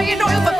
You know. oil for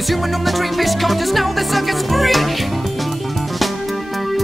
Assuming I'm the dreamfish contest, now the circus freak.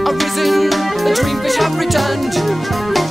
Arisen, the dreamfish have returned.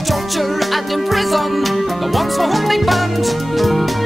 Torture and imprison, the ones for whom they burned.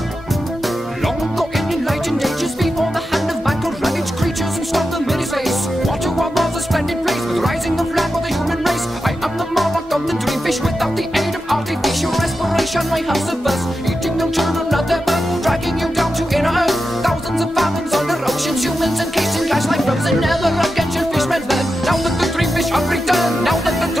I've returned. now that the